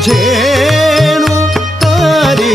ಝೇನು ತಾರಿ